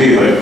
বলতেই হয়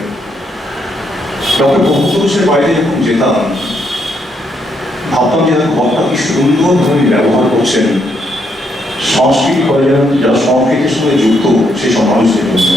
ডক্টর বহুপুরুষের বাইরে যখন যেতাম ভাবতাম যে বক্তা কি সুন্দরভাবে ব্যবহার করছেন সংস্কৃত কলেজ যারা সংস্কৃতির সঙ্গে যুক্ত সেসব মানুষদের জন্য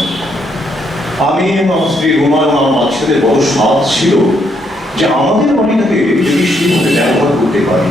আমি এবং আমার স্ত্রী রুমা এবং আমার বাচ্চাদের বড় স্বাদ ছিল যে আমাদের বাড়িটাকে যদি সেইভাবে ব্যবহার করতে পারি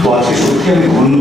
তো আজকে সত্যি আমি ধন্য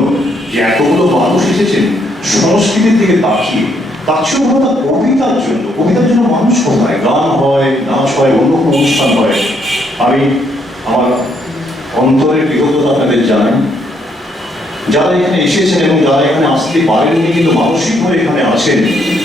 যে এতগুলো মানুষ এসেছেন সংস্কৃতির দিকে তাকিয়ে বড় কবিতার জন্য। কবিতার জন্য মানুষ কোথায়? গান হয়, নাচ হয়, অন্য কোনো অনুষ্ঠান হয়। আমি আমার অন্তরের বিগততা আপনাদের জানাই। যারা এখানে এসেছেন এবং যারা এখানে আসতে পারেননি, কিন্তু মানসিকভাবে এখানে আছেন,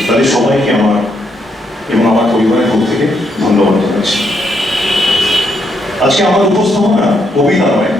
তাদের সবাইকে আমার এবং আমার পরিবারের পক্ষ থেকে ধন্যবাদ জানাচ্ছি। আজকে আমার উপস্থাপনা কবিতা নয়।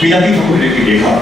পিনাকি ঠাকুরের একটি লেখা।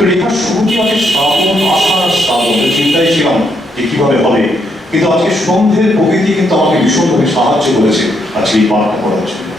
লেখার শুরুতে আছে শ্রাবণ, আষাঢ়, শ্রাবণ চিন্তায় ছিলাম যে কীভাবে হবে। কিন্তু আজকে সন্ধ্যের প্রকৃতি কিন্তু আমাকে ভীষণভাবে সাহায্য করেছে আজকে এই পাঠটা করার জন্য।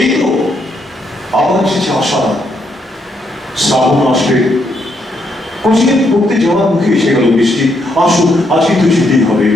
এই তো আবার এসেছে আষাঢ়। শ্রাবণ আসবে। কোচিংয়ে পড়তে যাওয়ার মুখে এসে গেল বৃষ্টি। আসুন আজকে তো ছুটি হবে।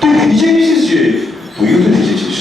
তুই ভিজে গেছিস যে তুইও তো ভিজেছিস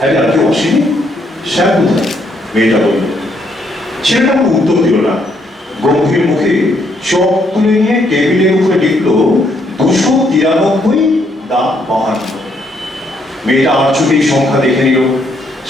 হ্যাঁ আর কেউ আসেনি স্যার কোথায় মেয়েটা বলল ছেলেটা কোনো উত্তর দিল না গম্ভীর মুখে চোখ তুলে নিয়ে টেবিলের উপরে লিখল দুশো দাম বাহান্ন মেয়েটা আর চোখেই সংখ্যা দেখে নিল।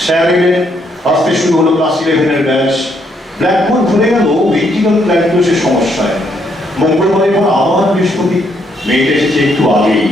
স্যার এলেন আসতে শুরু হলো ক্লাস ইলেভেনের ব্যাচ ব্ল্যাকবোর্ড ধরে গেল ইন্টিগ্রাল ক্যালকুলাসের সমস্যায়। মঙ্গলবারের পর আবার বৃহস্পতি। মেয়েটা এসেছে একটু আগেই।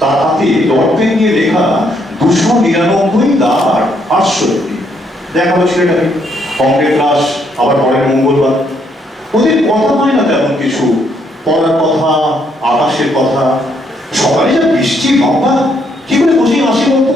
তার হাতে ডট নিয়ে লেখা দুশো নিরানব্বই দার আটষট্টি দেখাল ছেলেটাকে। অঙ্কের ক্লাস, আবার পরের মঙ্গলবার। ওদের কথা হয় না তেমন কিছু। পড়ার কথা, আকাশের কথা বৃষ্টি বাবা কি করে কোচিং আসে বলতো?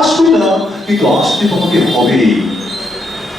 আসবে না, কিন্তু আসতে তোমাকে হবেই।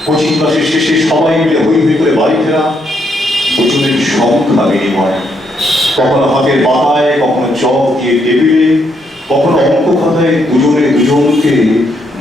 কোচিং ক্লাসের শেষে সবাই মিলে হই হই করে বাড়ি ফেরা। ওজনের সংখ্যা বিনিময়। কখনো হাতের পাতায়, কখনো চক দিয়ে টেবিলে, কখনো অঙ্ক খাতায় দুজনে দুজনকে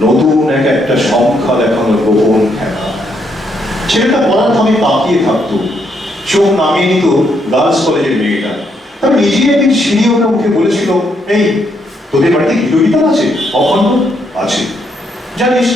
নতুন এক একটা সংখ্যা দেখানোর গোপন খেলা। ছেলেটা পড়ার ফাঁকে তাকিয়ে থাকতো। চোখ নামিয়ে নিত গার্লস কলেজের মেয়েটা। তবে নিজে একদিন সিঁড়ি ওটা মুখে বলেছিল এই, তোদের বাড়িতে গীতগীতান আছে? অখণ্ড আছে। জানিস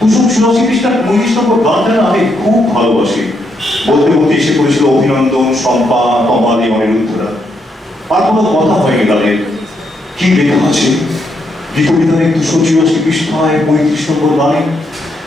দুশো চুরাশি কৃষ্ণার উনিশ নম্বর গানটা আমি খুব ভালোবাসি। বলতে বলতে এসে করেছিল অভিনন্দন সম্পা কমালি অনিরুদ্ধরা। আর কোনো কথা হয়নি তাদের। কি লেখা আছে? গীতবিধানের দুশো চুরাশি পৃষ্ঠায় পঁয়ত্রিশ নম্বর গানে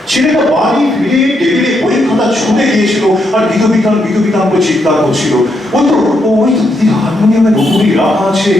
ছেলেটা বাড়ি ফিরে টেবিলে বই খাতা ছুটে গিয়েছিল আর গীতবিধান গীতবিধান করে চিৎকার করছিল। ওই তো ওই তো দিদির হারমোনিয়ামের উপরেই রাখা আছে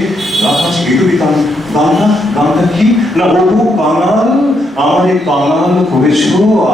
রাখা আছে গীতবিধান গানটা গানটা কি? না বহু কাঙাল আমারে কাঙাল করেছ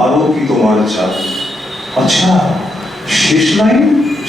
আরও কি তোমার চাই আচ্ছা শেষ লাইন?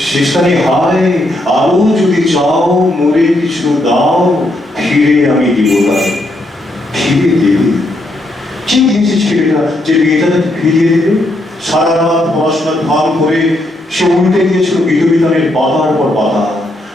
শেষ লাইনে, হায়, আরও যদি চাও, মরে কিছু দাও, ফিরে আমি দিব তাই ফিরে দেবে। কি দিয়েছে ছেলেটা যে মেয়েটাকে ফিরিয়ে দেবে? সারা রাত পড়াশোনার ভান করে সে উল্টে দিয়েছিল বিধবিধানের পাতার পর পাতা।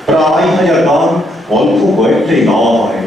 প্রায় আড়াই হাজার গান, অল্প কয়েকটাই গাওয়া হয়।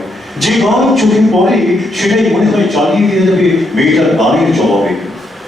যে গান চোখে পড়ে সেটাই মনে হয় চালিয়ে দিয়ে যাবে মেয়েটার গানের জবাবে।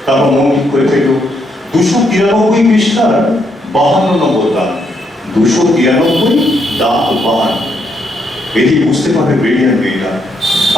তারপর মন ঠিক করে ফেলল, দুশো তিরানব্বই পৃষ্ঠার বাহান্ন নম্বর গান, দুশো তিরানব্বই দাঁত বাহান্ন এটি বুঝতে পারবে ব্রিলিয়ান মেয়েটা।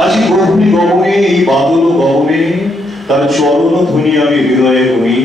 আজ গভীর গগনে, এই বাদল গগনে, তার চরণ ধ্বনি আমি হৃদয়ে গুনি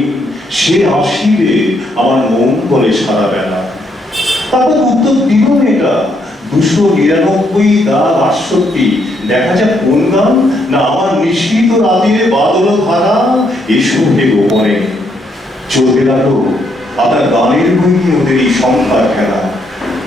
সে আসিবে আমার মন বলে সারা বেলা। তারপর উত্তর দিল মেয়েটা দুশো নিরানব্বই দাগ আটষট্টি দেখা যাক কোন গান না, আমার নিশীত রাতের বাদল ধারা। এসো হে গোপনে। চলতে লাগল আপনার গানের বই ওদের এই সংখ্যার খেলা।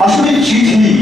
আসলে চিঠি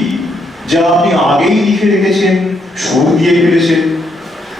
যা আপনি আগেই লিখে রেখেছেন সুর দিয়ে ফেলেছেন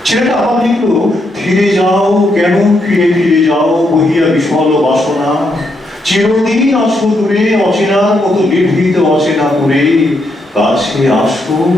ছেলেটা আবার লিখলো ফিরে যাও, কেন ফিরে ফিরে যাও বহিয়া বিফল বাসনা। চিরদিন আসো দূরে অচেনার মতো নির্ভীত অচেনা করে। কাছে আসো,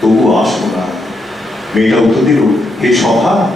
তবু আসো না। মেয়েটা উত্তর দিল, হে সভা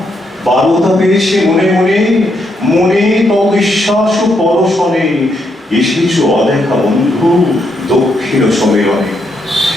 বারোটা পেয়েছে মনে মনে। মনে অবিশ্বাস পরশনে। এসেছ অদেখা বন্ধু দক্ষিণ সম্মেলনে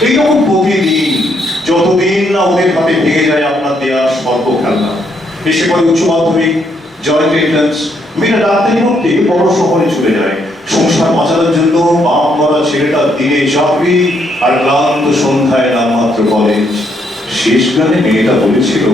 এইরকম প্রতিদিন যতদিন না ওদের হাতে ভেঙে যায় আপনার দেওয়া সর্ব খেলনা। এসে পরে উচ্চ মাধ্যমিক জয়েন্ট এন্ট্রান্স বড় শহরে চলে যায়। সংসার বাঁচানোর জন্য বাপ ছেলেটা দিনে চাকরি আর ক্লান্ত সন্ধ্যায় কলেজ শেষ গানে মেয়েটা বলেছিল,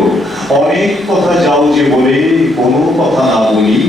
অনেক কথা যাও যে বলে, কোনো কথা না বলি।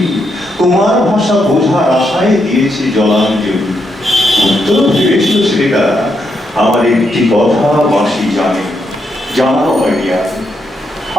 তোমার ভাষা বোঝার আশায় দিয়েছি জলাঞ্জলি। উত্তর ছেলেটা আমার একটি কথা বাঁশি জানে, জানানো হয়নি আর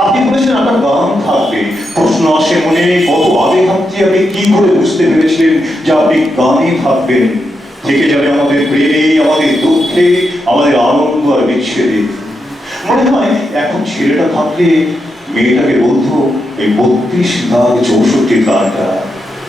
আপনি বলেছেন আপনার গান থাকবে। প্রশ্ন আসে মনে, কত আগে আপনি কি করে বুঝতে পেরেছিলেন যে আপনি গানে থাকবেন থেকে যাবে আমাদের প্রেমে, আমাদের দুঃখে, আমাদের আনন্দ আর বিচ্ছেদে। মনে হয় এখন ছেলেটা থাকলে মেয়েটাকে বলতো, এই বত্রিশ দাগ চৌষট্টি গানটা।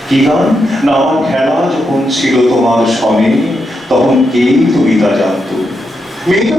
কি গান? না, আমার খেলা যখন ছিল তোমার সনে, তখন কেই তুমি তা জানতো? মেয়েটা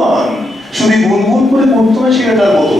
গান শুধু গুনগুন করে পড়তো না ছেলেটার মতো।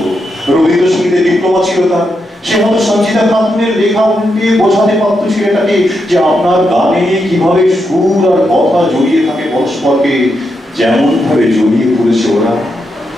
রবীন্দ্রসঙ্গীতে ডিপ্লোমা ছিল তার। সে হয়তো সঞ্চিতা খাতুনের লেখা উল্টে বোঝাতে পারত ছেলেটাকে যে আপনার গানে কীভাবে সুর আর কথা জড়িয়ে থাকে পরস্পরকে যেমন ভাবে জড়িয়ে পড়েছে ওরা।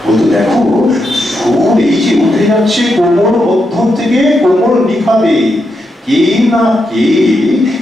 বলতো, দেখো, সুর এই যে উঠে যাচ্ছে কোমল মধ্যম থেকে কোমল নিখাতে। কে না কে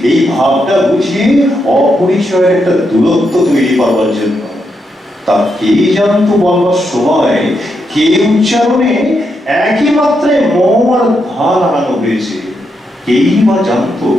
এই ভাবটা বুঝিয়ে অপরিচয়ের একটা দূরত্ব তৈরি করবার জন্য। তা কে জানতো বলবার সময়? কে উচ্চারণে একই মাত্রায় মম আর ধা লাগানো হয়েছে? কেই বা জানতো?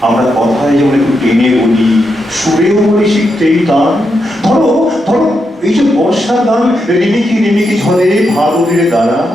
আমরা কথায় যেমন একটু টেনে বলি, সুরেও বলি, শিখতেই টান। ধরো ধরো, এই যে বর্ষার গান, রিমিকি রিমিকি ঝরে ভারতের দ্বারা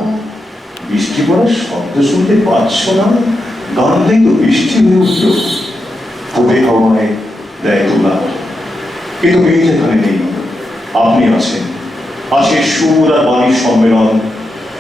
বৃষ্টি পড়ার শব্দ শুনতে পাচ্ছ না? গানটাই তো বৃষ্টি হয়ে উঠল। ফুটে হাওয়ায় দেয় তোলা? কিন্তু মেয়ে যেখানে নেই। আপনি আছে। আছে সুর আর বাণীর সম্মেলন।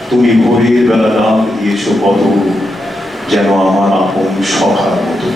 তুমি ভোরের বেলা ডাক দিয়েছ কত যেন আমার আপন সভার মতো।